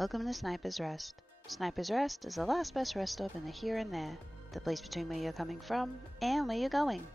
Welcome to Sniper's Rest. Sniper's Rest is the last best rest stop in the here and there, the place between where you're coming from and where you're going.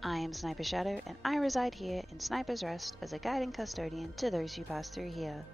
I am Sniper Shadow and I reside here in Sniper's Rest as a guide and custodian to those who pass through here.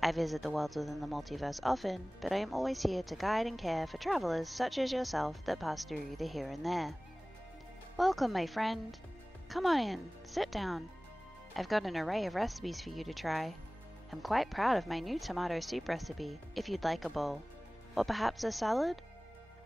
I visit the worlds within the multiverse often, but I am always here to guide and care for travelers such as yourself that pass through the here and there. Welcome, my friend. Come on in, sit down. I've got an array of recipes for you to try. I'm quite proud of my new tomato soup recipe, if you'd like a bowl. Or perhaps a salad?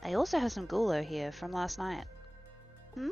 I also have some gulo here from last night. Hmm?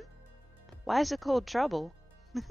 Why is it called trouble?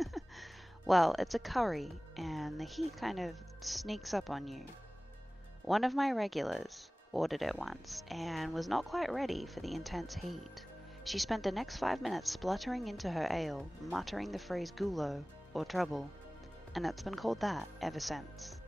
well, it's a curry, and the heat kind of sneaks up on you. One of my regulars ordered it once and was not quite ready for the intense heat. She spent the next five minutes spluttering into her ale, muttering the phrase gulo, or trouble, and it's been called that ever since.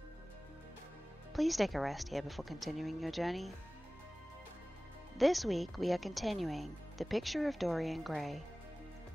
Please take a rest here before continuing your journey. This week we are continuing The Picture of Dorian Gray.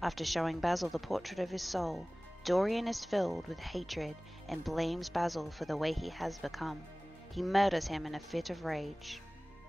After showing Basil the portrait of his soul, Dorian is filled with hatred and blames Basil for the way he has become. He murders him in a fit of rage.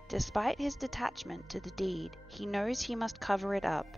Despite his detachment to the deed, he knows he must cover it up.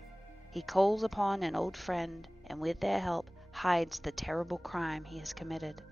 He calls upon an old friend and with their help hides the terrible crime he has committed.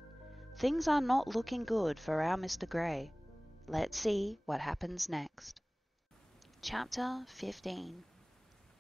Things are not looking good for our Mr. Gray. Let's see what happens next. Chapter 15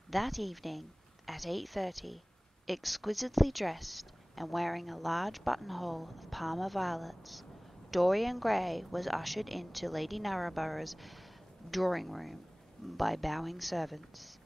That evening, at 8.30, exquisitely dressed and wearing a large buttonhole of Parma violets, Dorian Gray was ushered into Lady Narborough's drawing room by bowing servants.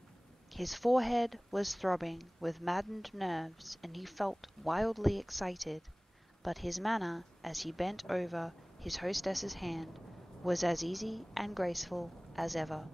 His forehead was throbbing with maddened nerves and he felt wildly excited but his manner as he bent over his hostess's hand was as easy and graceful as ever.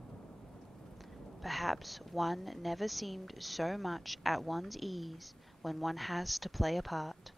Perhaps one never seemed so much at one's ease when one has to play a part.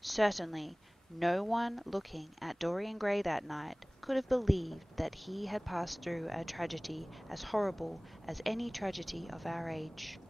Certainly no one looking at Dorian Gray that night could have believed that he had passed through a tragedy as horrible as any tragedy of our age.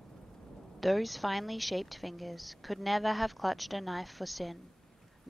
Those finely shaped fingers could never have clutched a knife for sin,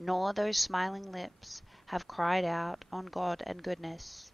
nor those smiling lips have cried out on God and goodness.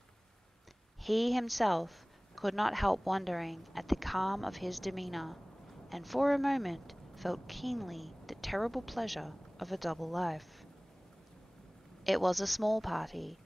He himself could not help wondering at the calm of his demeanour, and for a moment felt keenly the terrible pleasure of a double life. It was a small party,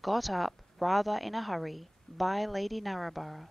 got up rather in a hurry by Lady Narborough,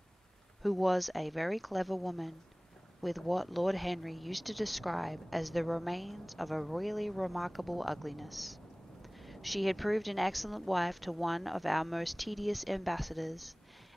who was a very clever woman, with what Lord Henry used to describe as the remains of a really remarkable ugliness. She had proved an excellent wife to one of our most tedious ambassadors,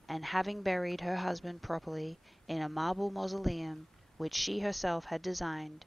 and having buried her husband properly in a marble mausoleum which she herself had designed,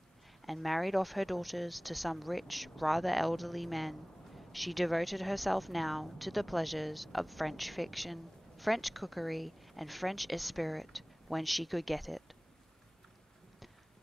and married off her daughters to some rich, rather elderly men, she devoted herself now to the pleasures of French fiction, French cookery, and French esprit when she could get it.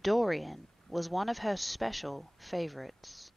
Dorian was one of her special favourites,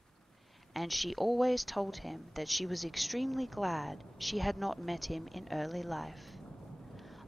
and she always told him that she was extremely glad she had not met him in early life.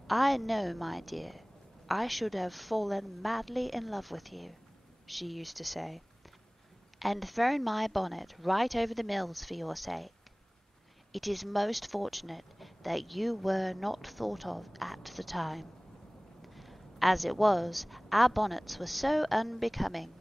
I know, my dear, I should have fallen madly in love with you, she used to say, and thrown my bonnet right over the mills for your sake. It is most fortunate that you were not thought of at the time. As it was, our bonnets were so unbecoming,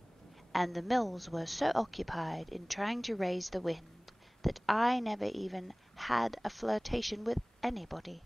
and the mills were so occupied in trying to raise the wind, that I never even had a flirtation with anybody.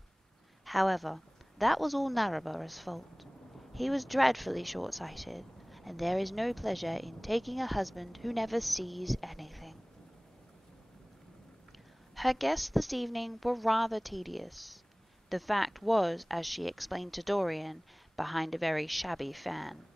However, that was all Narborough's fault. He was dreadfully short-sighted, and there is no pleasure in taking a husband who never sees anything. Her guests this evening were rather tedious. The fact was, as she explained to Dorian, behind a very shabby fan.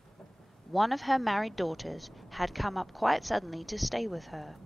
One of her married daughters had come up quite suddenly to stay with her,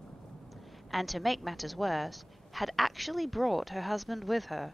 and to make matters worse, had actually brought her husband with her.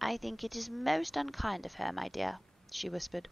I think it is most unkind of her, my dear, she whispered.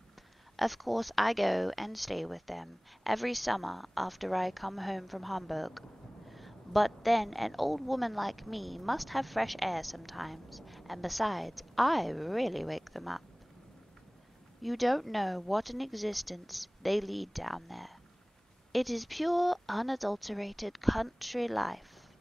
Of course I go and stay with them every summer after I come home from Hamburg. But then an old woman like me must have fresh air sometimes, and besides, I really wake them up. You don't know what an existence they lead down there. It is pure unadulterated country life.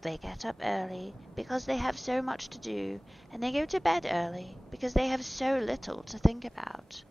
They get up early because they have so much to do, and they go to bed early because they have so little to think about.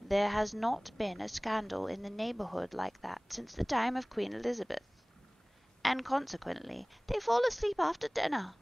There has not been a scandal in the neighbourhood like that since the time of Queen Elizabeth, and consequently they fall asleep after dinner.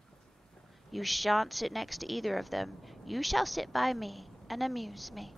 You shan't sit next to either of them. You shall sit by me and amuse me.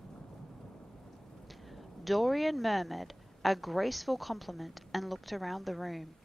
Dorian murmured a graceful compliment and looked around the room.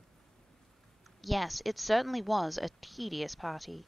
Yes, it certainly was a tedious party.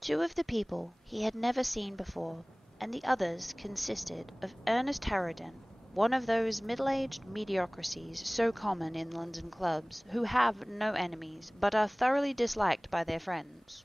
Two of the people he had never seen before, and the others consisted of Ernest Harrowden, one of those middle-aged mediocrities so common in London clubs, who have no enemies, but are thoroughly disliked by their friends;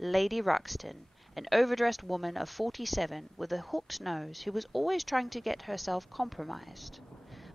Lady Ruxton, an overdressed woman of forty-seven with a hooked nose who was always trying to get herself compromised,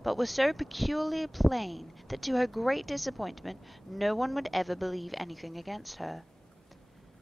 but was so peculiarly plain that to her great disappointment no one would ever believe anything against her;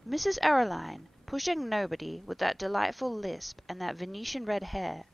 Mrs. Erlynne pushing nobody with that delightful lisp and that Venetian red hair;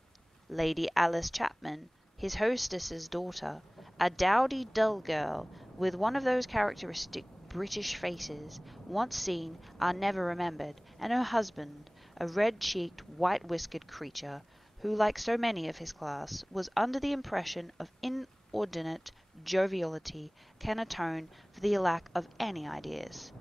Lady Alice Chapman, his hostess's daughter, a dowdy dull girl with one of those characteristic British faces, once seen are never remembered, and her husband, a red cheeked, white whiskered creature, who, like so many of his class, was under the impression of inordinate joviality can atone for the lack of any ideas.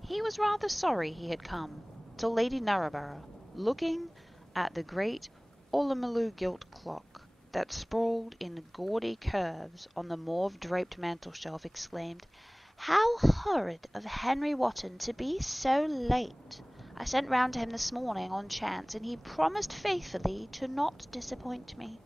He was rather sorry he had come, till Lady Narraborough, looking at the great ormolu gilt clock that sprawled in gaudy curves on the mauve draped mantelshelf, exclaimed, "How horrid of Henry Wotton to be so late! I sent round to him this morning on chance, and he promised faithfully to not disappoint me."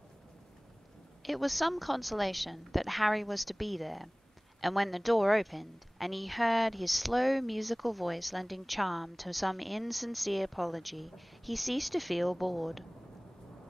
It was some consolation that Harry was to be there and when the door opened, and he heard his slow musical voice lending charm to some insincere apology, he ceased to feel bored.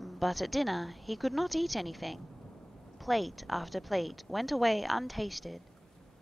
But at dinner he could not eat anything. Plate after plate went away untasted.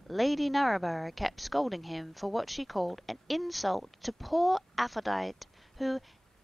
Lady Narraborough kept scolding him for what she called an insult to poor Aphrodite, who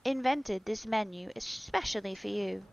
invented this menu especially for you.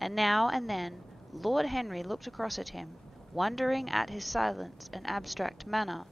And now and then Lord Henry looked across at him wondering at his silence and abstract manner.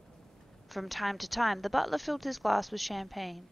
From time to time the butler filled his glass with champagne.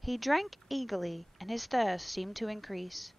He drank eagerly, and his thirst seemed to increase.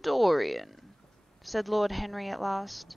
"Dorian," said Lord Henry at last,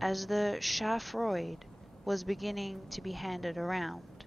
as the chaud-froid was beginning to be handed around,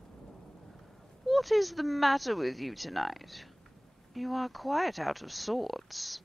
"what is the matter with you tonight? You are quite out of sorts."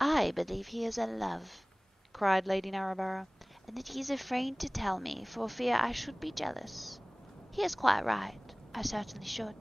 "I believe he is in love cried Lady Narraborough, and that he is afraid to tell me for fear I should be jealous. He is quite right. I certainly should."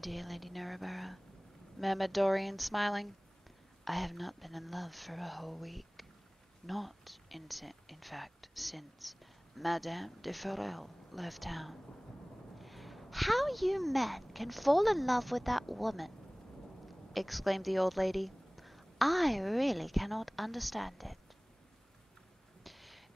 "Dear Lady Narraborough," murmured Dorian, smiling, "I have not been in love for a whole week. Not, in, in fact, since Madame de Ferrol left town." "How you men can fall in love with that woman!" exclaimed the old lady. I really cannot understand it."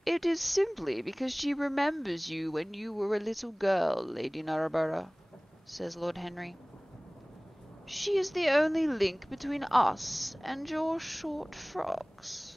"It is simply because she remembers you when you were a little girl, Lady Narraborough," says Lord Henry. "She is the only link between us and your short frocks."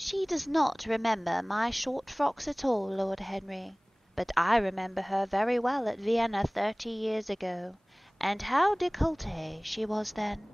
"She does not remember my short frocks at all, Lord Henry, but I remember her very well at Vienna thirty years ago, and how décolletée she was then.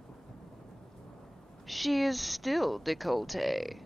"She is still décolletée,"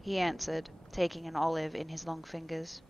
he answered, taking an olive in his long fingers,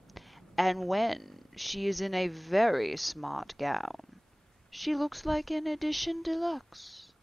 "and when she is in a very smart gown she looks like an edition de luxe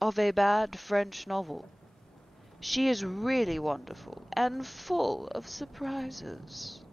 of a bad French novel. She is really wonderful, and full of surprises.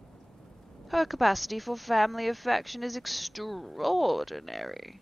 Her capacity for family affection is extraordinary.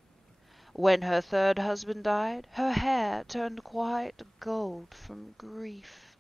When her third husband died, her hair turned quite gold from grief."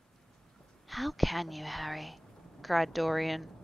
"How can you, Harry?" cried Dorian.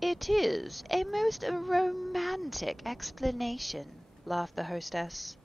"It is a most romantic explanation," laughed the hostess.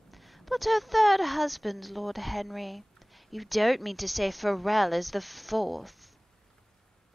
"But her third husband, Lord Henry. You don't mean to say Ferrol is the fourth?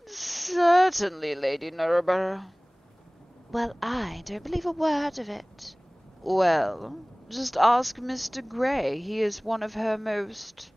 "Certainly, Lady Narraborough." "Well, I don't believe a word of it." "Well, just ask Mr. Gray. He is one of her most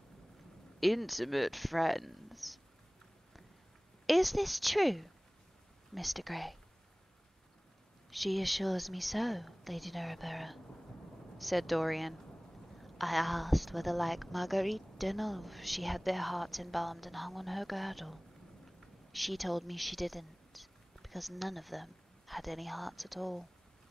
intimate friends." Is this true, Mr. Gray? She assures me so, Lady Narborough, said Dorian. I asked whether, like Marguerite de Navarre, she had their hearts embalmed and hung on her girdle. She told me she didn't, because none of them had any hearts at all.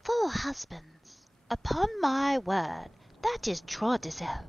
Four husbands! Upon my word, that is trop d'audace.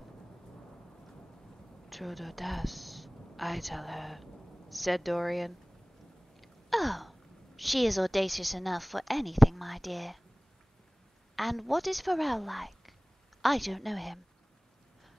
Trop d'audace, I tell her, said Dorian. Oh, she is audacious enough for anything, my dear. And what is Ferrol like? I don't know him.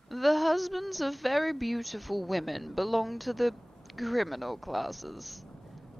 The husbands of very beautiful women belong to the criminal classes,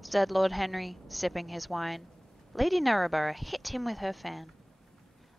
said Lord Henry, sipping his wine. Lady Narborough hit him with her fan.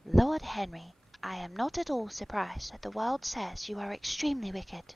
Lord Henry, I am not at all surprised that the world says you are extremely wicked.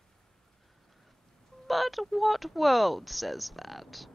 But what world says that?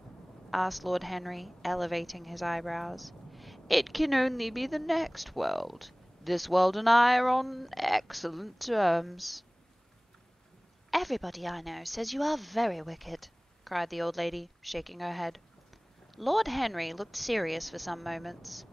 asked Lord Henry, elevating his eyebrows. It can only be the next world. This world and I are on excellent terms. Everybody I know says you are very wicked, cried the old lady, shaking her head. Lord Henry looked serious for some moments.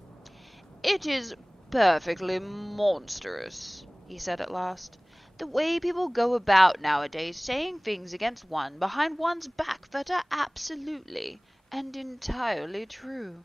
It is perfectly monstrous, he said at last. The way people go about nowadays saying things against one behind one's back that are absolutely and entirely true.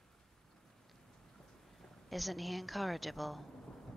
Isn't he incorrigible?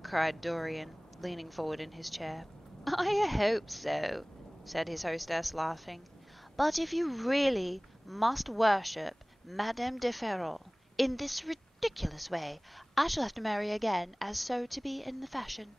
Cried Dorian, leaning forward in his chair. I hope so, said his hostess, laughing. But if you really must worship Madame de Ferrol in this ridiculous way, I shall have to marry again, as so to be in the fashion.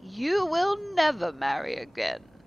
You will never marry again,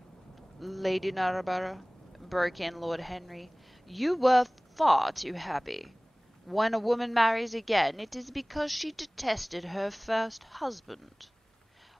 Lady Narborough, broke in Lord Henry. You were far too happy. When a woman marries again, it is because she detested her first husband.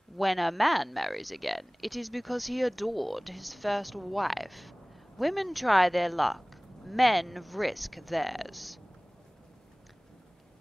When a man marries again, it is because he adored his first wife. Women try their luck, men risk theirs.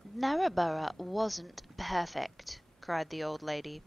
Narborough wasn't perfect, cried the old lady.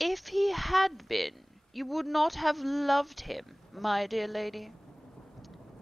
If he had been, you would not have loved him, my dear lady,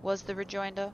was the rejoinder.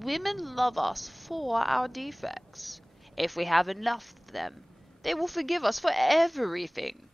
Women love us for our defects. If we have enough of them, they will forgive us for everything,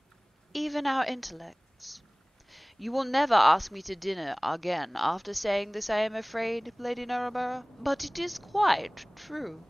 even our intellects. You will never ask me to dinner again after saying this, I am afraid, Lady Narborough, but it is quite true.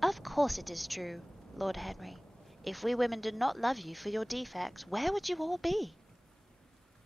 Of course it is true, Lord Henry. If we women did not love you for your defects, where would you all be?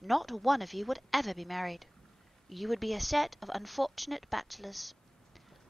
Not one of you would ever be married. You would be a set of unfortunate bachelors.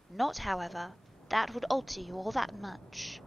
Not, however, that would alter you all that much.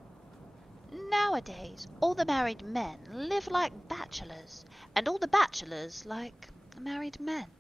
Nowadays, all the married men live like bachelors, and all the bachelors like married men.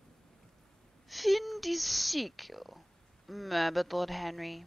Fin de siècle, murmured Lord Henry.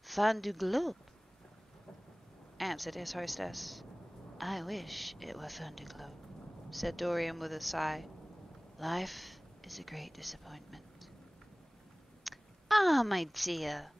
Fin du globe, answered his hostess. I wish it were fin du globe, said Dorian with a sigh. Life is a great disappointment. Ah, my dear,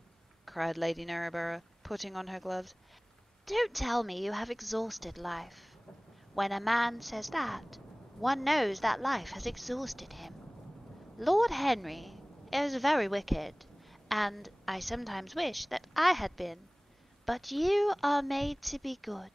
cried Lady Narborough, putting on her gloves, don't tell me you have exhausted life. When a man says that, one knows that life has exhausted him. Lord Henry is very wicked, and I sometimes wish that I had been. But you are made to be good.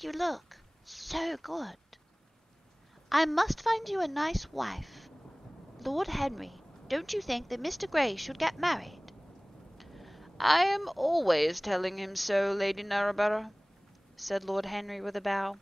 You look so good. I must find you a nice wife. Lord Henry, don't you think that Mr. Gray should get married? I am always telling him so, Lady Narborough, said Lord Henry with a bow.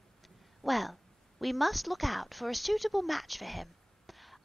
Well, we must look out for a suitable match for him.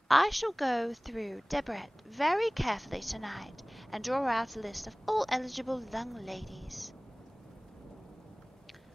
I shall go through Debrett very carefully tonight and draw out a list of all eligible young ladies.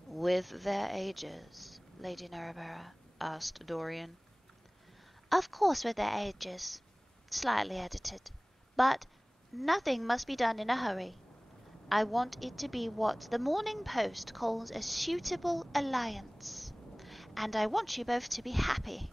With their ages, Lady Narborough? asked Dorian. Of course with their ages, slightly edited, but nothing must be done in a hurry. I want it to be what the Morning Post calls a suitable alliance, and I want you both to be happy.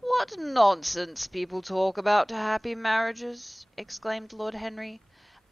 What nonsense people talk about happy marriages, exclaimed Lord Henry.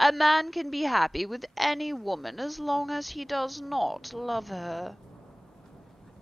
A man can be happy with any woman as long as he does not love her.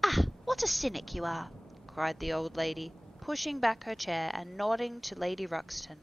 Ah, what a cynic you are, cried the old lady, pushing back her chair and nodding to Lady Ruxton.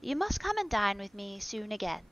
You must come and dine with me soon again.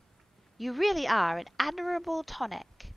You really are an admirable tonic.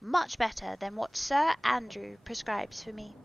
Much better than what Sir Andrew prescribes for me.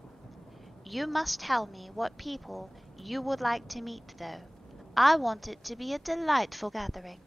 You must tell me what people you would like to meet, though. I want it to be a delightful gathering.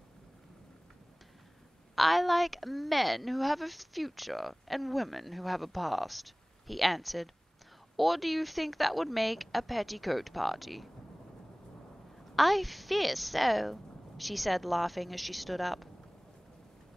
I like men who have a future and women who have a past, he answered. Or do you think that would make a petticoat party? I fear so, she said, laughing as she stood up.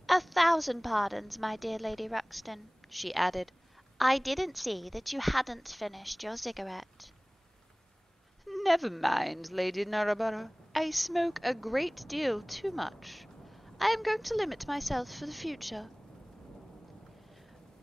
A thousand pardons, my dear Lady Ruxton, she added. I didn't see that you hadn't finished your cigarette. Never mind, Lady Narborough. I smoke a great deal too much. I am going to limit myself for the future.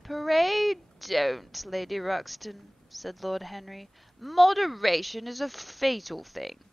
Pray don't, Lady Ruxton, said Lord Henry. Moderation is a fatal thing.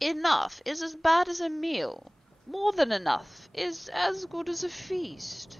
Enough is as bad as a meal. More than enough is as good as a feast.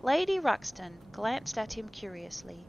Lady Ruxton glanced at him curiously.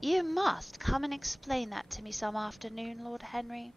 You must come and explain that to me some afternoon, Lord Henry.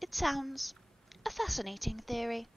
It sounds a fascinating theory,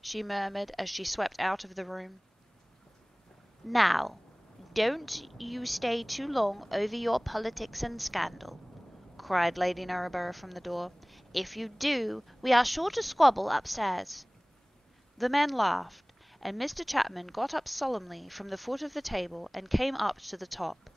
she murmured as she swept out of the room. Now, don't you stay too long over your politics and scandal, cried Lady Narborough from the door. If you do, we are sure to squabble upstairs. The men laughed, and Mr. Chapman got up solemnly from the foot of the table and came up to the top.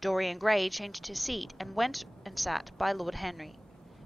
Dorian Gray changed his seat and went and sat by Lord Henry.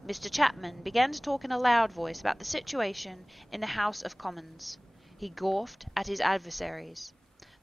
Mr. Chapman began to talk in a loud voice about the situation in the House of Commons. He gawped at his adversaries.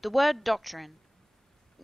The word doctrine,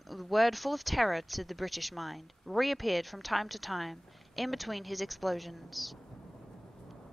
the word full of terror to the British mind, reappeared from time to time in between his explosions.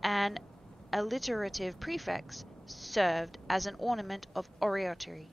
An alliterative prefix served as an ornament of oratory.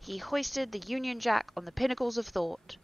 He hoisted the Union Jack on the pinnacles of thought.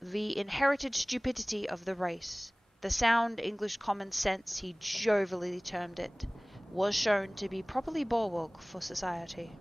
The inherited stupidity of the race, the sound English common sense he jovially termed it, was shown to be properly bulwark for society.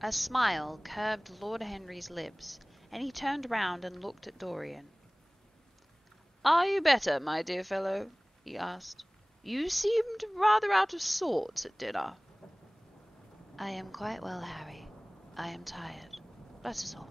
A smile curved Lord Henry's lips, and he turned round and looked at Dorian. Are you better, my dear fellow? he asked. You seemed rather out of sorts at dinner. I am quite well, Harry. I am tired. That is all.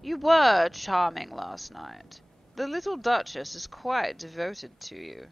You were charming last night. The little Duchess is quite devoted to you.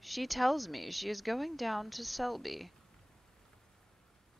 She tells me she is going down to Selby.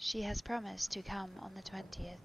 She has promised to come on the twentieth.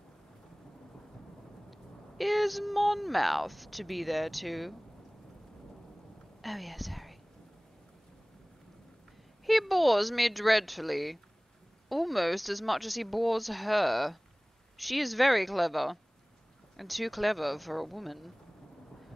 Is Monmouth to be there too? Oh yes, Harry. He bores me dreadfully. Almost as much as he bores her. She is very clever, and too clever for a woman.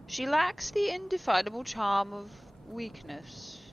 She lacks the indefinable charm of weakness.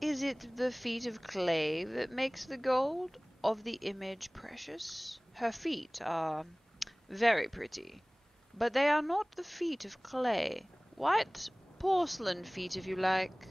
Is it the feet of clay that makes the gold of the image precious? Her feet are very pretty, but they are not the feet of clay. White porcelain feet, if you like.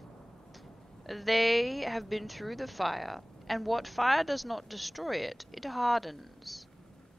They have been through the fire, and what fire does not destroy it, it hardens.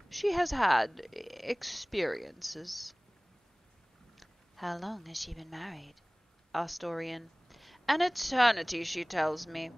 She has had experiences. How long has she been married? asked Dorian. An eternity, she tells me.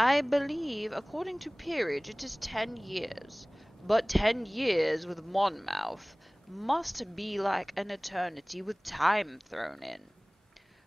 I believe, according to peerage, it is ten years. But ten years with Monmouth must be like an eternity with time thrown in.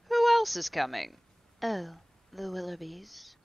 Who else is coming? Oh, the Willoughbys,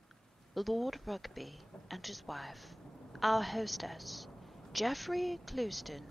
Lord Rugby and his wife, our hostess, Geoffrey Clouston,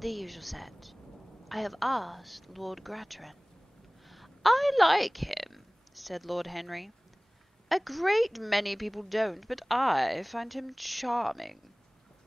the usual set. I have asked Lord Grotrian. I like him, said Lord Henry. A great many people don't, but I find him charming.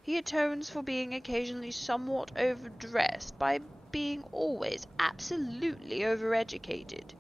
He atones for being occasionally somewhat overdressed by being always absolutely overeducated.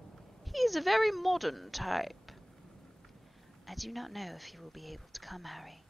He is a very modern type. I do not know if he will be able to come, Harry.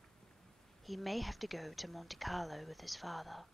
He may have to go to Monte Carlo with his father.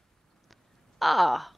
Ah,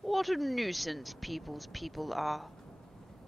what a nuisance people's people are.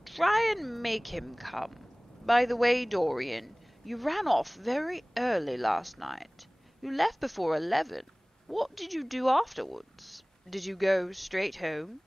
Try and make him come. By the way, Dorian, you ran off very early last night. You left before eleven. What did you do afterwards? Did you go straight home?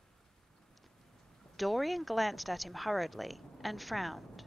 Dorian glanced at him hurriedly and frowned.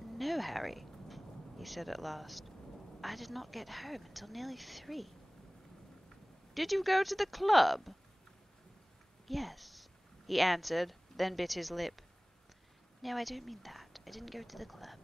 No, Harry, he said at last. I did not get home until nearly three. Did you go to the club? Yes, he answered, then bit his lip. No, I don't mean that. I didn't go to the club.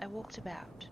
I walked about.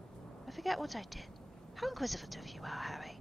I forget what I did. How inquisitive you are, Harry.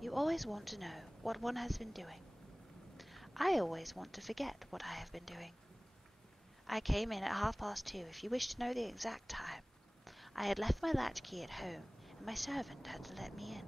You always want to know what one has been doing. I always want to forget what I have been doing. I came in at half past two, if you wish to know the exact time. I had left my latchkey at home, and my servant had to let me in.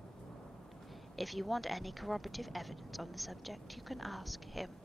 If you want any corroborative evidence on the subject, you can ask him.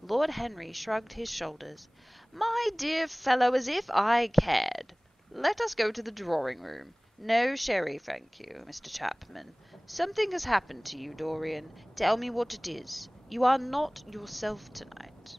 Lord Henry shrugged his shoulders. My dear fellow, as if I cared! Let us go to the drawing room. No sherry, thank you, Mr. Chapman. Something has happened to you, Dorian. Tell me what it is. You are not yourself tonight.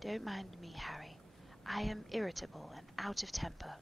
Don't mind me, Harry. I am irritable and out of temper.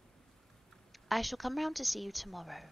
I shall come round to see you tomorrow,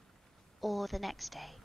or the next day.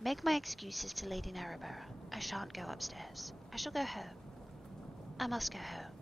Make my excuses to Lady Narraborough. I shan't go upstairs. I shall go home. I must go home.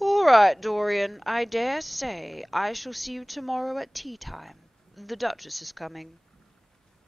All right, Dorian. I dare say I shall see you tomorrow at tea time. The Duchess is coming.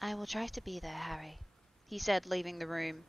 I will try to be there, Harry, he said, leaving the room.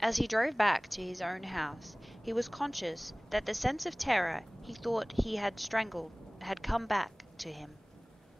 As he drove back to his own house, he was conscious that the sense of terror he thought he had strangled had come back to him.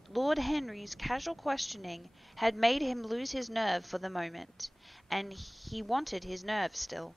Lord Henry's casual questioning had made him lose his nerve for the moment, and he wanted his nerve still.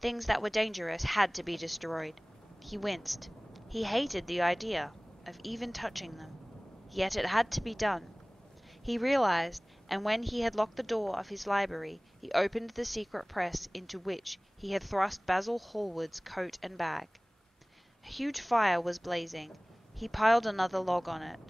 Things that were dangerous had to be destroyed. He winced. He hated the idea of even touching them. Yet it had to be done. He realized, and when he had locked the door of his library, he opened the secret press into which he had thrust Basil Hallward's coat and bag. A huge fire was blazing. He piled another log on it.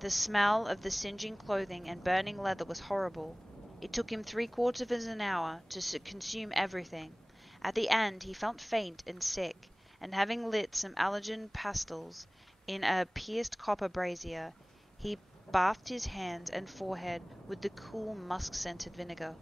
The smell of the singeing clothing and burning leather was horrible. It took him three quarters of an hour to consume everything. At the end he felt faint and sick, and having lit some Algerian pastils in a pierced copper brazier, he bathed his hands and forehead with the cool musk-scented vinegar.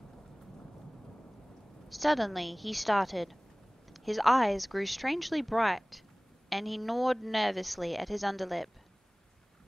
Suddenly he started. His eyes grew strangely bright, and he gnawed nervously at his underlip.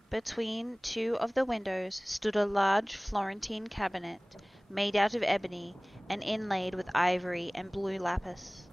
Between two of the windows stood a large Florentine cabinet, made out of ebony and inlaid with ivory and blue lapis.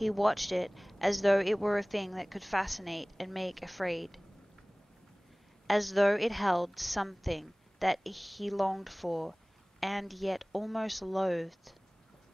He watched it as though it were a thing that could fascinate and make afraid, as though it held something that he longed for and yet almost loathed.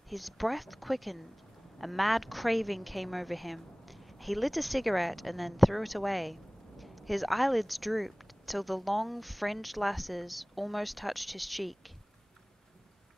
His breath quickened, a mad craving came over him. He lit a cigarette and then threw it away. His eyelids drooped till the long fringed lashes almost touched his cheek.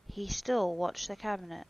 He still watched the cabinet.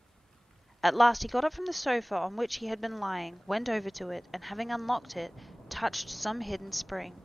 At last he got up from the sofa on which he had been lying, went over to it, and having unlocked it, touched some hidden spring.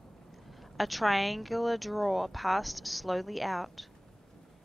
A triangular drawer passed slowly out.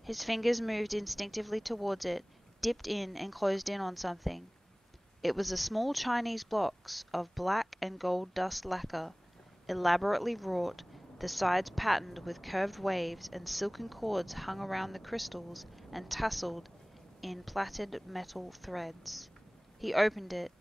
His fingers moved instinctively towards it, dipped in and closed in on something. It was a small Chinese box of black and gold dust lacquer, elaborately wrought, the sides patterned with curved waves, and silken cords hung around the crystals and tasselled in plaited metal threads. He opened it.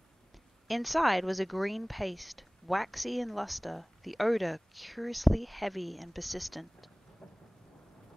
Inside was a green paste, waxy in lustre, the odour curiously heavy and persistent.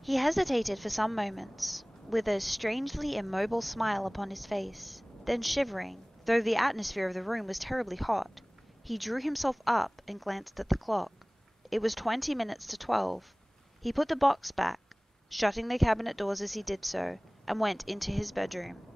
He hesitated for some moments, with a strangely immobile smile upon his face. Then shivering, though the atmosphere of the room was terribly hot, he drew himself up and glanced at the clock. It was twenty minutes to twelve. He put the box back, shutting the cabinet doors as he did so, and went into his bedroom.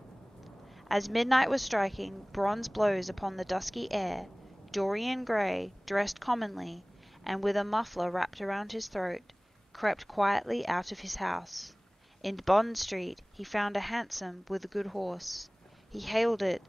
As midnight was striking bronze blows upon the dusky air, Dorian Gray, dressed commonly, and with a muffler wrapped around his throat, crept quietly out of his house. In Bond Street he found a hansom with a good horse. He hailed it,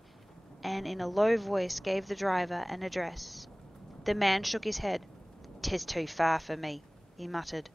and in a low voice gave the driver an address. The man shook his head. "'Tis too far for me," he muttered.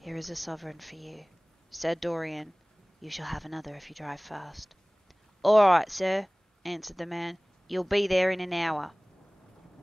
"Here is a sovereign for you," said Dorian. "You shall have another if you drive fast." "All right, sir," answered the man. "You'll be there in an hour."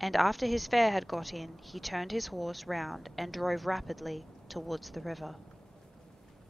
And after his fare had got in, he turned his horse round and drove rapidly towards the river.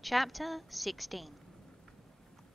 Chapter 16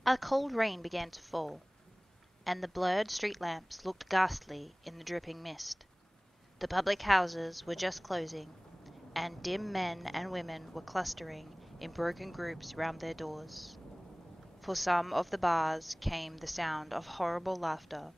A cold rain began to fall, and the blurred street lamps looked ghastly in the dripping mist. The public houses were just closing, and dim men and women were clustering in broken groups round their doors. For some of the bars came the sound of horrible laughter,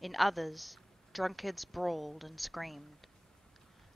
in others drunkards brawled and screamed.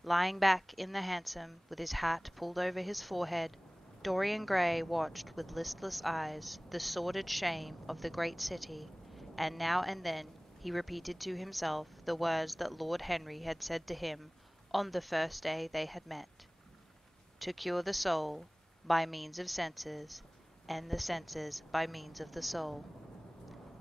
Lying back in the hansom with his hat pulled over his forehead, Dorian Gray watched with listless eyes the sordid shame of the great city, and now and then he repeated to himself the words that Lord Henry had said to him on the first day they had met. To cure the soul by means of senses, and the senses by means of the soul.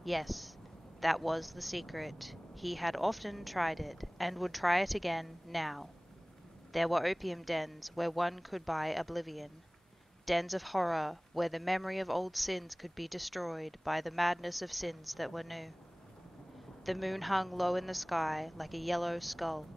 Yes, that was the secret. He had often tried it, and would try it again now. There were opium dens where one could buy oblivion, dens of horror where the memory of old sins could be destroyed by the madness of sins that were new. The moon hung low in the sky like a yellow skull.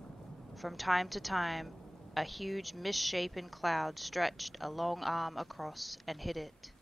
From time to time a huge misshapen cloud stretched a long arm across and hid it.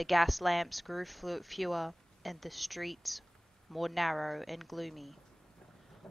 The gas lamps grew fewer and the streets more narrow and gloomy.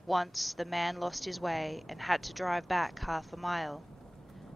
Once the man lost his way and had to drive back half a mile.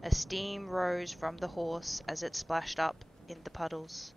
A steam rose from the horse as it splashed up in the puddles.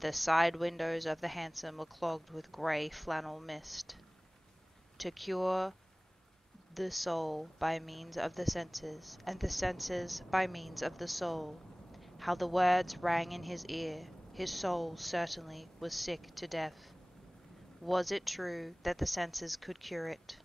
The side windows of the hansom were clogged with grey flannel mist. To cure the soul by means of the senses, and the senses by means of the soul. How the words rang in his ear! His soul certainly was sick to death. Was it true that the senses could cure it?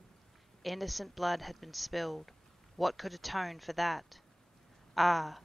Innocent blood had been spilled. What could atone for that? Ah,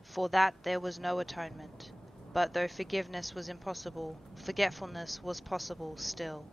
for that there was no atonement. But though forgiveness was impossible, forgetfulness was possible still,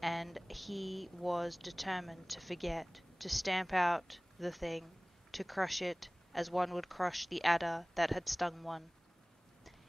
and he was determined to forget, to stamp out the thing, to crush it as one would crush the adder that had stung one.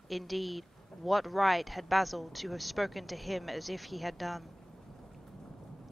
Indeed, what right had Basil to have spoken to him as if he had done?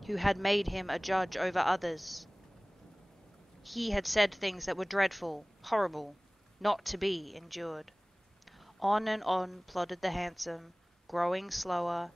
who had made him a judge over others. He had said things that were dreadful, horrible, not to be endured. On and on plodded the hansom, growing slower,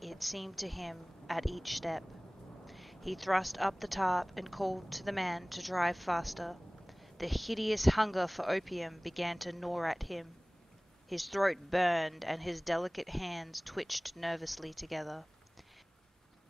it seemed to him, at each step. He thrust up the tarp and called to the man to drive faster. The hideous hunger for opium began to gnaw at him. His throat burned and his delicate hands twitched nervously together.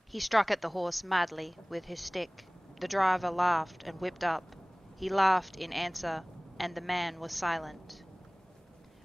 He struck at the horse madly with his stick. The driver laughed and whipped up. He laughed in answer, and the man was silent.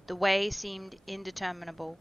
The way seemed indeterminable,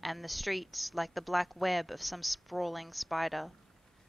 and the streets like the black web of some sprawling spider.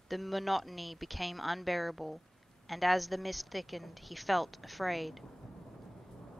The monotony became unbearable, and as the mist thickened he felt afraid.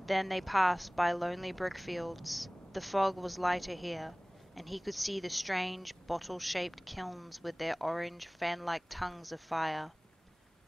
Then they passed by lonely brick fields. The fog was lighter here, and he could see the strange bottle-shaped kilns with their orange fan-like tongues of fire.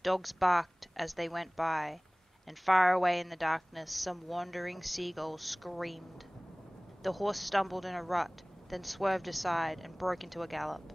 Dogs barked as they went by, and far away in the darkness some wandering seagull screamed. The horse stumbled in a rut, then swerved aside and broke into a gallop.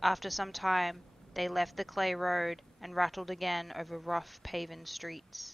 After some time they left the clay road and rattled again over rough paven streets.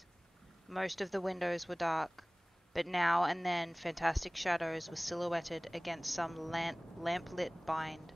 Most of the windows were dark, but now and then fantastic shadows were silhouetted against some lamp, lamp-lit bind.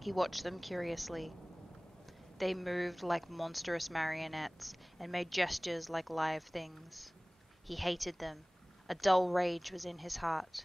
He watched them curiously. They moved like monstrous marionettes and made gestures like live things. He hated them. A dull rage was in his heart.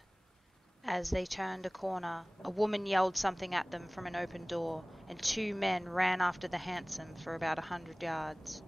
As they turned a corner, a woman yelled something at them from an open door, and two men ran after the hansom for about a hundred yards.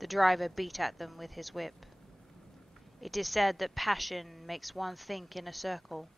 The driver beat at them with his whip. It is said that passion makes one think in a circle.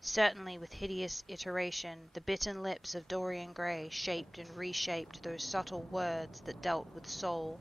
Certainly with hideous iteration the bitten lips of Dorian Gray shaped and reshaped those subtle words that dealt with soul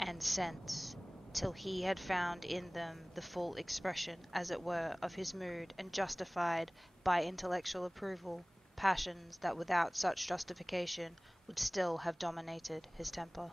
and sense, till he had found in them the full expression, as it were, of his mood, and justified, by intellectual approval, passions that without such justification would still have dominated his temper.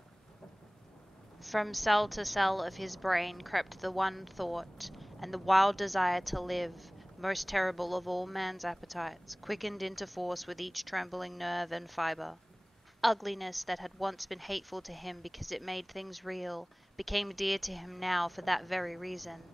From cell to cell of his brain crept the one thought, and the wild desire to live, most terrible of all man's appetites, quickened into force with each trembling nerve and fibre. Ugliness that had once been hateful to him because it made things real, became dear to him now for that very reason.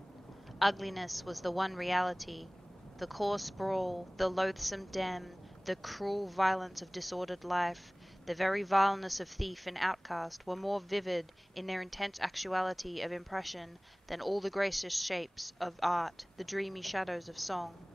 Ugliness was the one reality. The coarse brawl, the loathsome den, the cruel violence of disordered life, the very vileness of thief and outcast, were more vivid in their intense actuality of impression than all the gracious shapes of art, the dreamy shadows of song.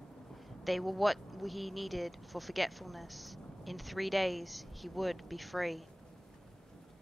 They were what he needed for forgetfulness. In three days he would be free.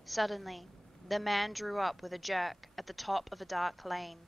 Suddenly, the man drew up with a jerk at the top of a dark lane.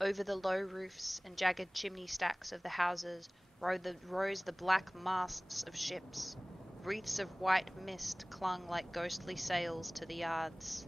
Over the low roofs and jagged chimney stacks of the houses rose the black masts of ships. Wreaths of white mist clung like ghostly sails to the yards.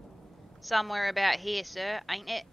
Somewhere about here, sir, ain't it?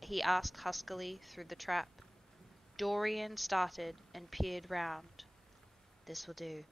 he asked huskily through the trap. Dorian started and peered round. This will do,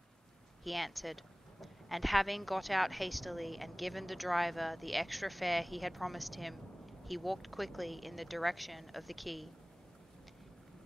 he answered, and having got out hastily and given the driver the extra fare he had promised him, he walked quickly in the direction of the quay.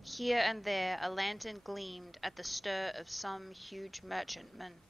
Here and there a lantern gleamed at the stir of some huge merchantman.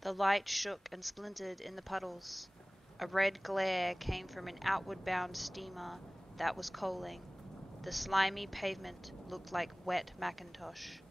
The light shook and splintered in the puddles. A red glare came from an outward bound steamer that was coaling. The slimy pavement looked like wet mackintosh.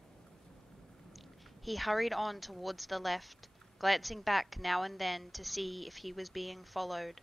He hurried on towards the left, glancing back now and then to see if he was being followed.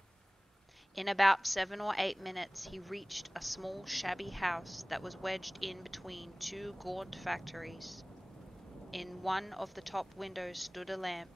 In about seven or eight minutes he reached a small shabby house that was wedged in between two gaunt factories. In one of the top windows stood a lamp.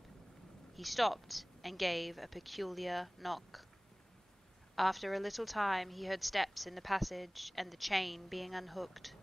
He stopped and gave a peculiar knock. After a little time he heard steps in the passage and the chain being unhooked.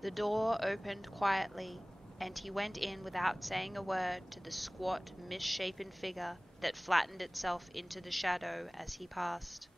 The door opened quietly, and he went in without saying a word to the squat, misshapen figure that flattened itself into the shadow as he passed.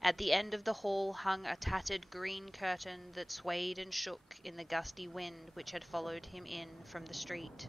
At the end of the hall hung a tattered green curtain that swayed and shook in the gusty wind which had followed him in from the street.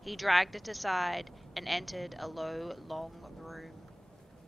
He dragged it aside and entered a low, long room,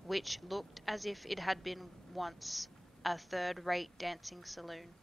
which looked as if it had been once a third-rate dancing saloon.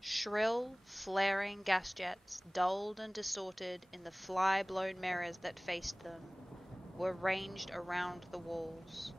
Shrill, flaring gas jets, dulled and distorted in the fly-blown mirrors that faced them, were ranged around the walls.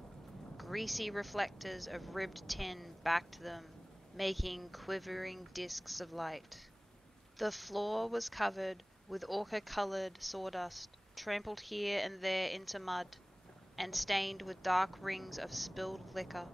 Greasy reflectors of ribbed tin backed them, making quivering disks of light. The floor was covered with ochre-colored sawdust, trampled here and there into mud, and stained with dark rings of spilled liquor.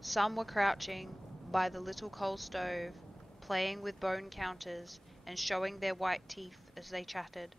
Some were crouching by the little coal stove, playing with bone counters and showing their white teeth as they chattered.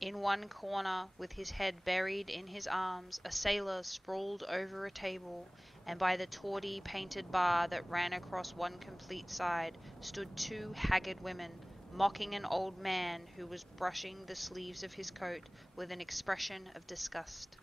In one corner, with his head buried in his arms, a sailor sprawled over a table, and by the tawdry painted bar that ran across one complete side stood two haggard women, mocking an old man who was brushing the sleeves of his coat with an expression of disgust.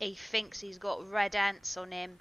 He thinks he's got red ants on him,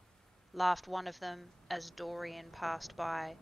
laughed one of them as Dorian passed by.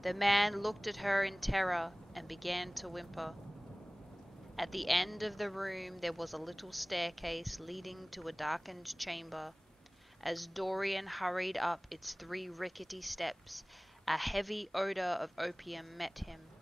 The man looked at her in terror and began to whimper. At the end of the room there was a little staircase leading to a darkened chamber. As Dorian hurried up its three rickety steps, a heavy odour of opium met him.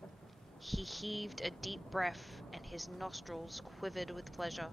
He heaved a deep breath, and his nostrils quivered with pleasure.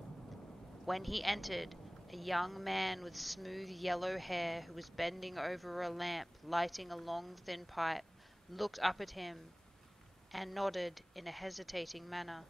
When he entered, a young man with smooth yellow hair who was bending over a lamp lighting a long thin pipe looked up at him and nodded in a hesitating manner.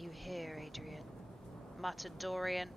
You here, Adrian? muttered Dorian.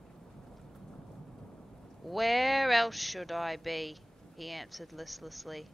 Where else should I be? he answered listlessly.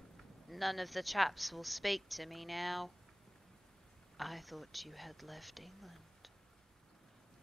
None of the chaps will speak to me now. I thought you had left England.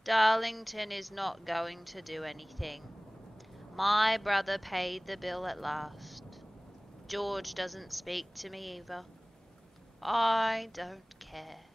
Darlington is not going to do anything. My brother paid the bill at last. George doesn't speak to me either. I don't care,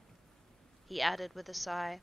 he added with a sigh.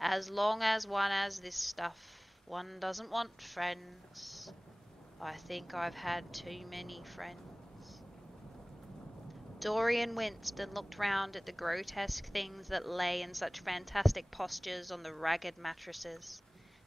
As long as one has this stuff, one doesn't want friends. I think I've had too many friends. Dorian winced and looked round at the grotesque things that lay in such fantastic postures on the ragged mattresses.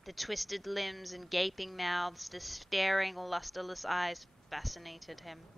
The twisted limbs and gaping mouths, the staring, lustreless eyes fascinated him.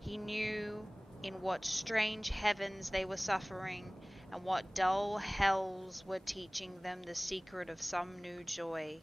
He knew in what strange heavens they were suffering, and what dull hells were teaching them the secret of some new joy.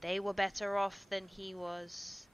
They were better off than he was.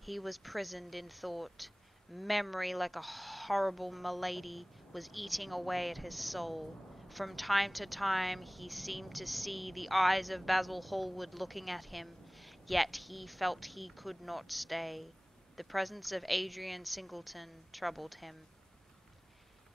He was prisoned in thought, Memory, like a horrible malady, was eating away at his soul. From time to time he seemed to see the eyes of Basil Hallward looking at him, yet he felt he could not stay. The presence of Adrian Singleton troubled him.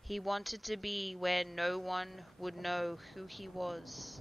He wanted to be where no one would know who he was.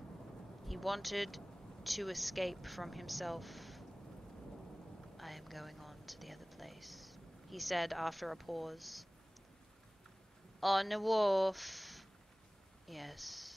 He wanted to escape from himself. I am going on to the other place, he said after a pause. On the wharf. Yes.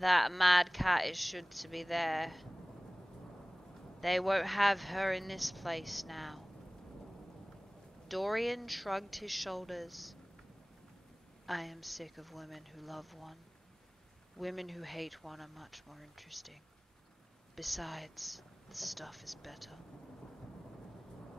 That mad cat is should to be there. They won't have her in this place now. Dorian shrugged his shoulders. I am sick of women who love one. Women who hate one are much more interesting. Besides, the stuff is better.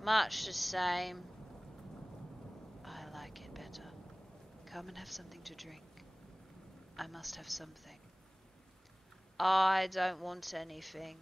Much the same. I like it better. Come and have something to drink. I must have something. I don't want anything,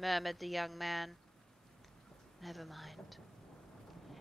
murmured the young man. Never mind.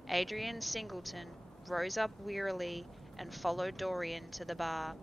Adrian Singleton rose up wearily and followed Dorian to the bar.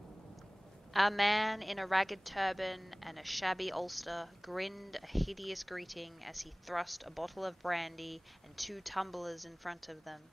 A man in a ragged turban and a shabby ulster grinned a hideous greeting as he thrust a bottle of brandy and two tumblers in front of them.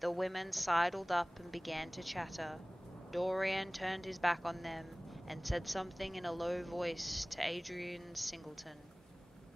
The women sidled up and began to chatter. Dorian turned his back on them and said something in a low voice to Adrian Singleton.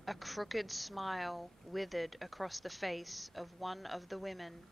A crooked smile withered across the face of one of the women.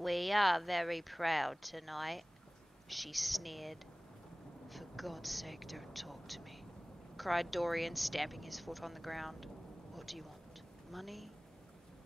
We are very proud tonight, she sneered. For God's sake, don't talk to me, cried Dorian, stamping his foot on the ground. What do you want? Money?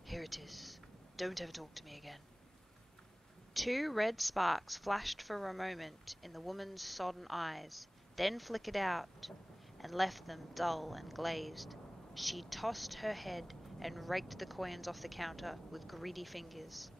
Here it is. Don't ever talk to me again. Two red sparks flashed for a moment in the woman's sodden eyes, then flickered out and left them dull and glazed. She tossed her head and raked the coins off the counter with greedy fingers.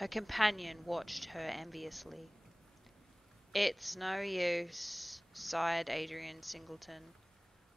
Her companion watched her enviously. It's no use, sighed Adrian Singleton.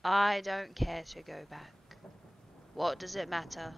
I don't care to go back. What does it matter?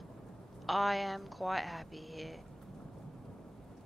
I am quite happy here.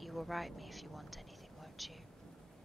You will write me if you want anything, won't you?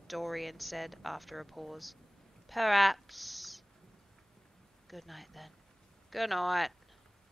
Dorian said after a pause. Perhaps. Good night, then. Good night,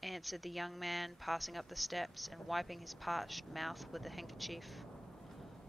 answered the young man, passing up the steps and wiping his parched mouth with a handkerchief.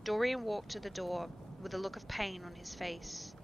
Dorian walked to the door with a look of pain on his face.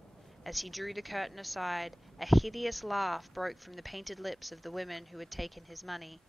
As he drew the curtain aside, a hideous laugh broke from the painted lips of the women who had taken his money.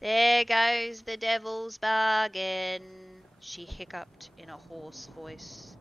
There goes the devil's bargain, she hiccuped in a hoarse voice.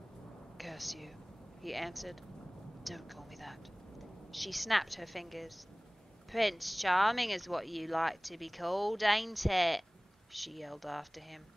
Curse you, he answered. Don't call me that. She snapped her fingers. Prince Charming is what you like to be called, ain't it? she yelled after him.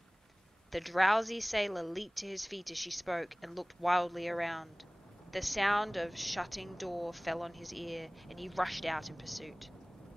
The drowsy sailor leaped to his feet as she spoke and looked wildly around. The sound of shutting door fell on his ear, and he rushed out in pursuit.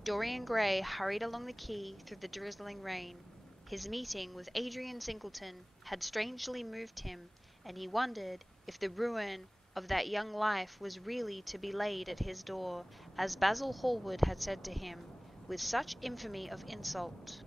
Dorian Gray hurried along the quay through the drizzling rain. His meeting with Adrian Singleton had strangely moved him, and he wondered if the ruin of that young life was really to be laid at his door, as Basil Hallward had said to him, with such infamy of insult.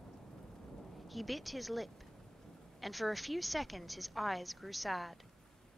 He bit his lip, and for a few seconds his eyes grew sad.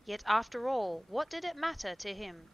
Yet after all, what did it matter to him?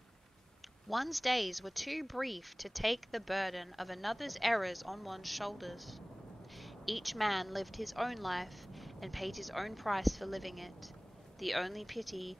One's days were too brief to take the burden of another's errors on one's shoulders. Each man lived his own life and paid his own price for living it. The only pity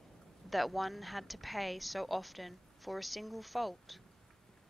that one had to pay so often for a single fault.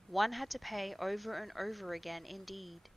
One had to pay over and over again indeed.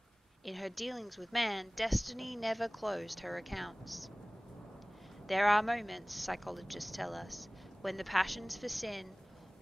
In her dealings with man, destiny never closed her accounts. There are moments, psychologists tell us, when the passions for sin,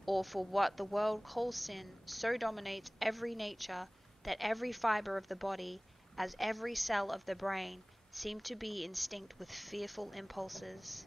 or for what the world calls sin, so dominates every nature that every fiber of the body, as every cell of the brain, seem to be instinct with fearful impulses.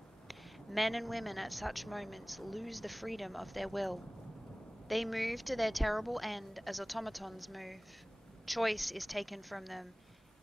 Men and women at such moments lose the freedom of their will. They move to their terrible end as automatons move. Choice is taken from them,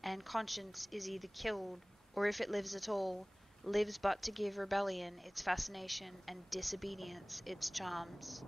and conscience is either killed, or if it lives at all, lives but to give rebellion its fascination and disobedience its charms.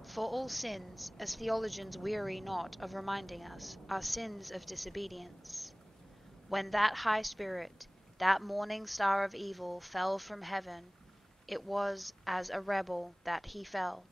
For all sins, as theologians weary not of reminding us, are sins of disobedience. When that high spirit, that morning star of evil, fell from heaven, it was as a rebel that he fell.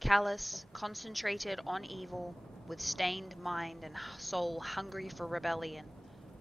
Callous, concentrated on evil, with stained mind and soul hungry for rebellion,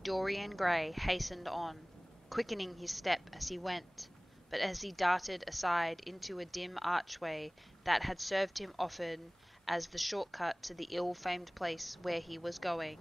Dorian Gray hastened on, quickening his step as he went, but as he darted aside into a dim archway that had served him often as the shortcut to the ill famed place where he was going,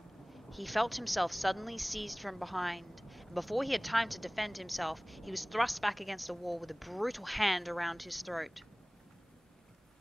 he felt himself suddenly seized from behind, before he had time to defend himself, he was thrust back against the wall with a brutal hand around his throat.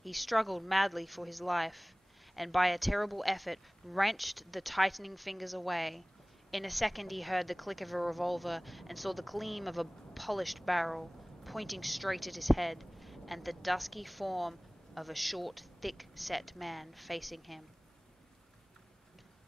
He struggled madly for his life, and by a terrible effort wrenched the tightening fingers away. In a second he heard the click of a revolver and saw the gleam of a polished barrel pointing straight at his head, and the dusky form of a short, thick-set man facing him.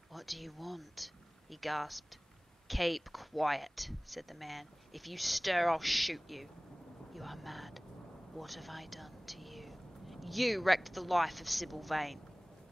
What do you want? he gasped. Keep quiet, said the man. If you stir, I'll shoot you. You are mad. What have I done to you? You wrecked the life of Sybil Vane,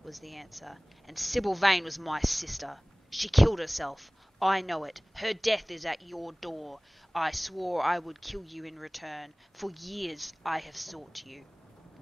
was the answer. And Sybil Vane was my sister. She killed herself. I know it. Her death is at your door. I swore I would kill you in return. For years I have sought you.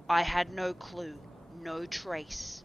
I had no clue, no trace.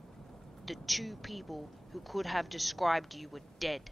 The two people who could have described you were dead.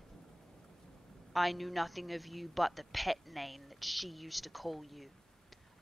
I knew nothing of you but the pet name that she used to call you.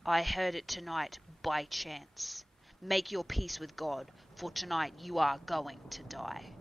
I heard it tonight by chance. Make your peace with God, for tonight you are going to die.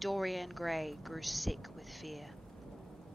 Dorian Gray grew sick with fear.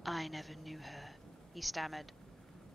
I never knew her, he stammered.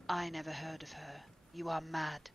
I never heard of her. You are mad.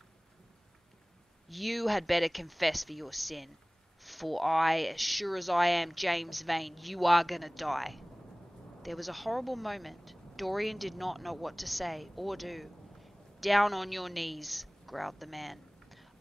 You had better confess for your sin, for I, as sure as I am James Vane, you are going to die. There was a horrible moment. Dorian did not know what to say or do. Down on your knees, growled the man.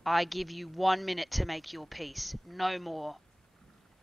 I give you one minute to make your peace, no more.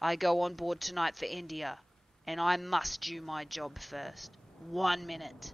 I go on board tonight for India, and I must do my job first. One minute.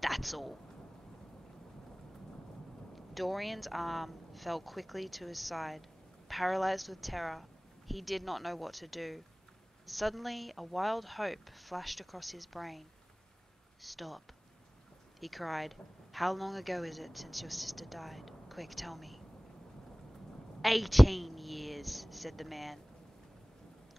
That's all. Dorian's arm fell quickly to his side. Paralyzed with terror, he did not know what to do. Suddenly, a wild hope flashed across his brain. Stop, he cried. How long ago is it since your sister died? Quick, tell me. Eighteen years, said the man.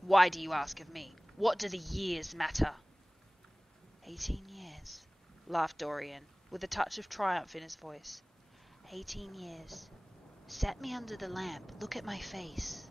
Why do you ask of me? What do the years matter? Eighteen years, laughed Dorian, with a touch of triumph in his voice. Eighteen years. Set me under the lamp. Look at my face.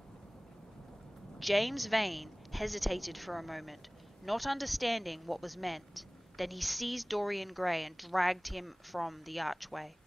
James Vane hesitated for a moment, not understanding what was meant. Then he seized Dorian Gray and dragged him from the archway.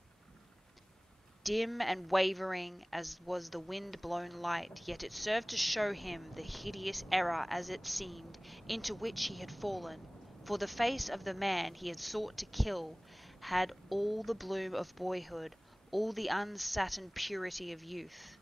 Dim and wavering as was the wind-blown light, yet it served to show him the hideous error, as it seemed, into which he had fallen, for the face of the man he had sought to kill had all the bloom of boyhood, all the unsatin purity of youth.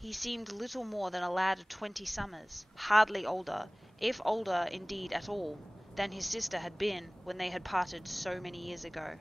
He seemed little more than a lad of twenty summers, hardly older, if older indeed at all, than his sister had been when they had parted so many years ago.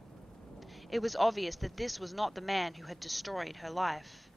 It was obvious that this was not the man who had destroyed her life.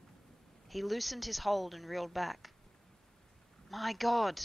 He loosened his hold and reeled back. My God!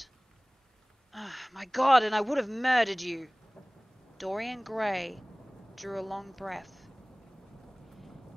Ah, my God, and I would have murdered you! Dorian Gray drew a long breath.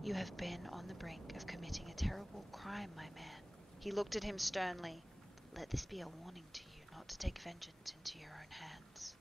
You have been on the brink of committing a terrible crime, my man. He looked at him sternly. Let this be a warning to you not to take vengeance into your own hands.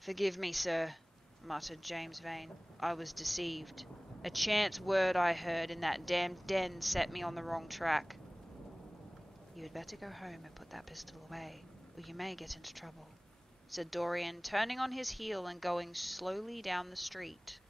Forgive me, sir, muttered James Vane. I was deceived. A chance word I heard in that damned den set me on the wrong track. You had better go home and put that pistol away, or you may get into trouble, said Dorian, turning on his heel and going slowly down the street.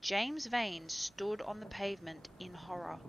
James Vane stood on the pavement in horror.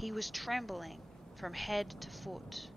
He was trembling from head to foot.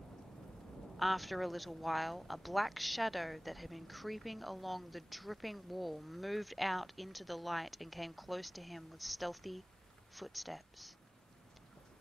After a little while, a black shadow that had been creeping along the dripping wall moved out into the light and came close to him with stealthy footsteps.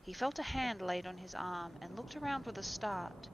He felt a hand laid on his arm and looked around with a start.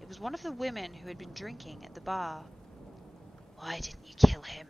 It was one of the women who had been drinking at the bar. Why didn't you kill him?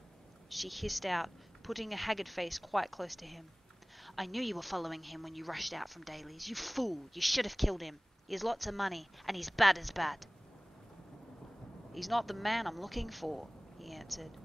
she hissed out, putting a haggard face quite close to him. I knew you were following him when you rushed out from Daly's. You fool! You should have killed him. He has lots of money, and he's bad as bad. He's not the man I'm looking for, he answered.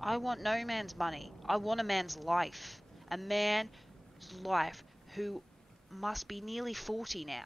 I want no man's money. I want a man's life. A man's life who must be nearly forty now.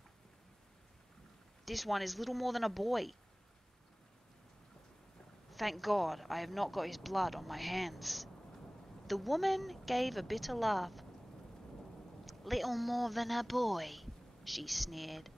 This one is little more than a boy. Thank God I have not got his blood on my hands. The woman gave a bitter laugh. Little more than a boy, she sneered.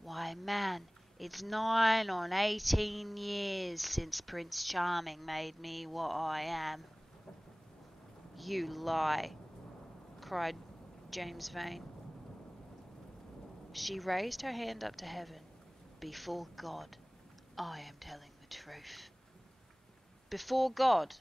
Why, man, it's nine on eighteen years since Prince Charming made me what I am. You lie, cried James Vane. She raised her hand up to heaven. Before God, I am telling the truth. Before God?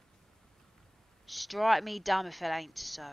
Strike me dumb if it ain't so.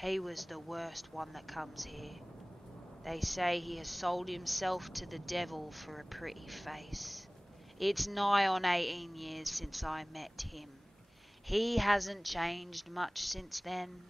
He was the worst one that comes here. They say he has sold himself to the devil for a pretty face. It's nigh on eighteen years since I met him. He hasn't changed much since then.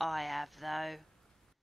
I have, though,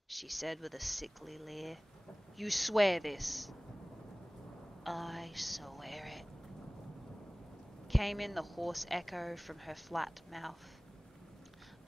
she said with a sickly leer. You swear this? I swear it. Came in the hoarse echo from her flat mouth.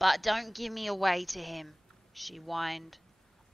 But don't give me away to him, she whined.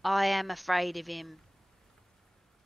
I am afraid of him.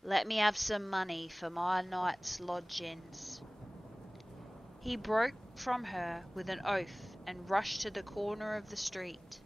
Let me have some money for my night's lodgings. He broke from her with an oath and rushed to the corner of the street.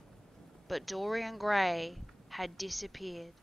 But Dorian Gray had disappeared.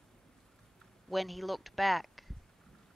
When he looked back,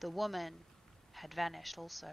the woman had vanished also.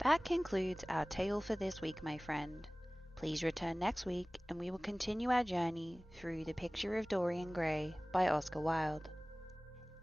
That concludes our tale for this week, my friend. Please return next week and we will continue our journey through The Picture of Dorian Gray by Oscar Wilde.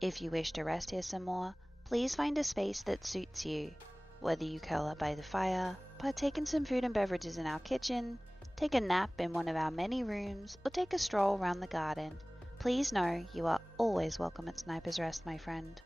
If you wish to rest here some more, please find a space that suits you, whether you curl up by the fire, partake in some food and beverages in our kitchen, take a nap in one of our many rooms, or take a stroll around the garden. Please know you are always welcome at Sniper's Rest, my friend.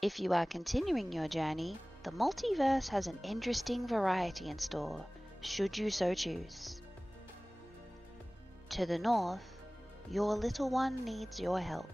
If you are continuing your journey, the multiverse has an interesting variety in store should you so choose. To the north, your little one needs your help.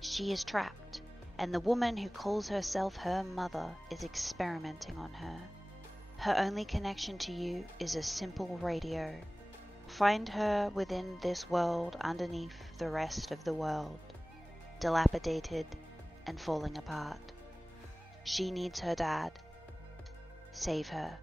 She is trapped, and the woman who calls herself her mother is experimenting on her. Her only connection to you is a simple radio. Find her within this world underneath the rest of the world, dilapidated and falling apart. She needs her dad. Save her.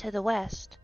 To the west,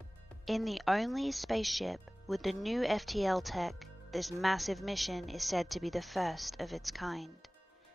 in the only spaceship with the new FTL tech, this massive mission is said to be the first of its kind.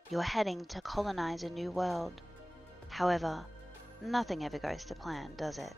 You're heading to colonize a new world. However, nothing ever goes to plan, does it?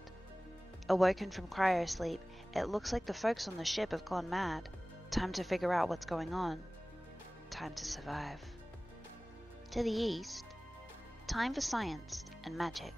Awoken from cryosleep, it looks like the folks on the ship have gone mad. Time to figure out what's going on. Time to survive. To the east, time for science and magic.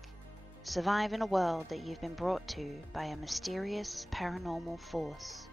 Survive in a world that you've been brought to by a mysterious paranormal force.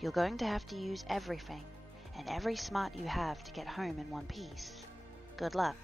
You're going to have to use everything and every smart you have to get home in one piece. Good luck,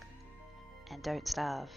and don't starve.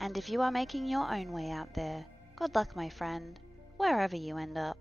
And if you are making your own way out there, good luck, my friend, wherever you end up.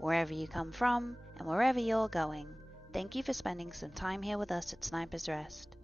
Wherever you come from and wherever you're going, thank you for spending some time here with us at Sniper's Rest.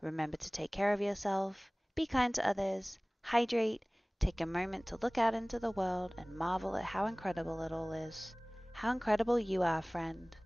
Remember to take care of yourself, be kind to others, hydrate, take a moment to look out into the world and marvel at how incredible it all is. How incredible you are, friend.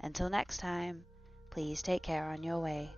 Until next time, please take care on your way.